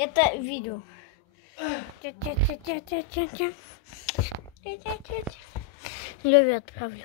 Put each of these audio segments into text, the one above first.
Это видео. Леве отправлю.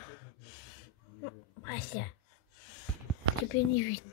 Ася, тебе не видно.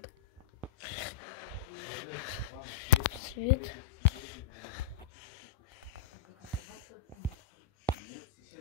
Свет.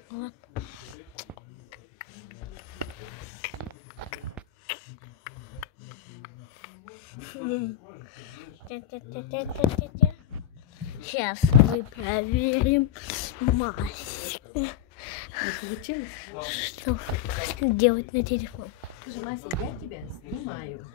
Вот. Сейчас мы проверим Масик. Получилось? Что делать на телефон? Мася, я тебя снимаю.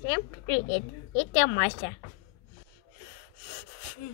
Всем привет, это Мася. И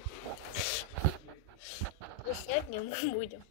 сегодня мы будем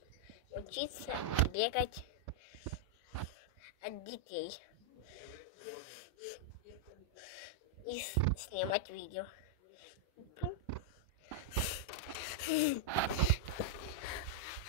учиться бегать от детей и снимать видео.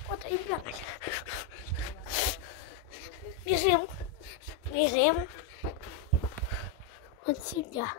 Вот ребят. Бежим, бежим. Вот сюда.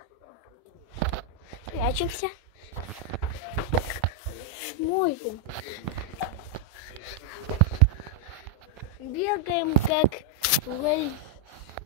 Прячемся. Смотрим. Бегаем, как,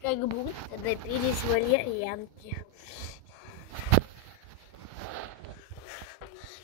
как будто добились валерьянки.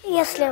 Если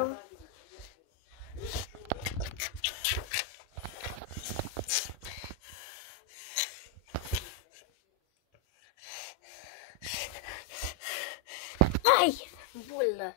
Ай, больно.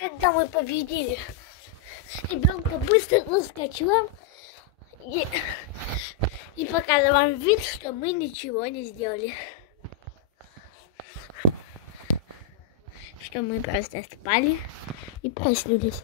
Когда мы победили, ребенка быстро выскочила и, и показывала вам вид, что мы ничего не сделали. Что мы просто спали и проснулись.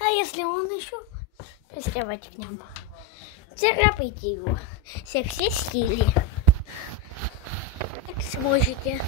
А если он еще, приставайте к нам. Царапайте его со всей силы. Как сможете,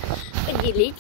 поделитесь.